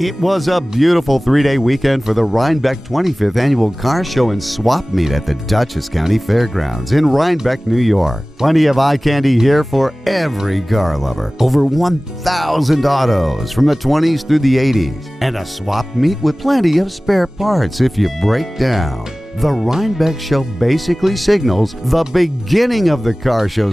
It was a beautiful three day weekend for the Rhinebeck 25th Annual Car Show and Swap Meet at the Dutchess County Fairgrounds in Rhinebeck, New York. Plenty of eye candy here for every car lover. Over 1,000 autos from the 20s through the 80s, and a swap meet with plenty of spare parts if you break down. The Rhinebeck Show basically signals the beginning of the car show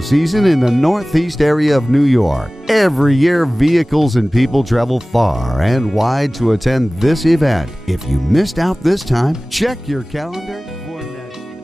season in the northeast area of New York. Every year, vehicles and people travel far and wide to attend this event. If you missed out this time, check your calendar for next.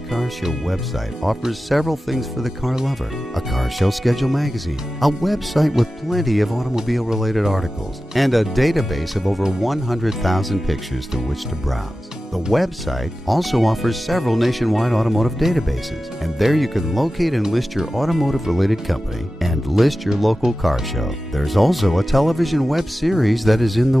Show website offers several things for the car lover a car show schedule magazine, a website with plenty of automobile related articles, and a database of over 100,000 pictures through which to browse. The website also offers several nationwide automotive databases, and there you can locate and list your automotive related company and list your local car show. There's also a television web series that is in the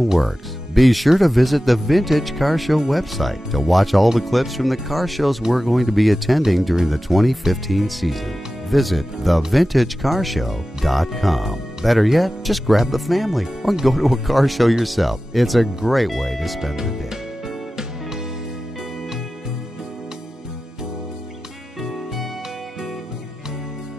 works. Be sure to visit the Vintage Car Show website to watch all the clips from the car shows we're going to be attending during the 2015 season. Visit thevintagecarshow.com. Better yet, just grab the family or go to a car show yourself. It's a great way to spend the day.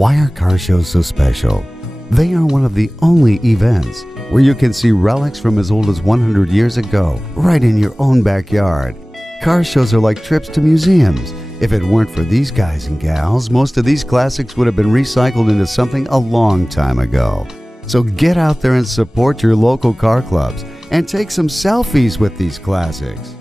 Why are car shows so special? They are one of the only events where you can see relics from as old as 100 years ago right in your own backyard. Car shows are like trips to museums. If it weren't for these guys and gals, most of these classics would have been recycled into something a long time ago. So get out there and support your local car clubs and take some selfies with these classics.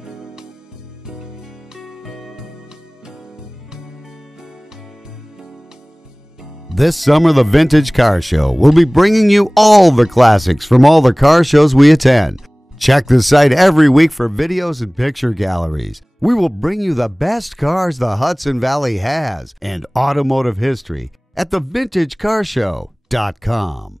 This summer, the Vintage Car Show will be bringing you all the classics from all the car shows we attend. Check the site every week for videos and picture galleries. We will bring you the best cars the Hudson Valley has and automotive history at thevintagecarshow.com.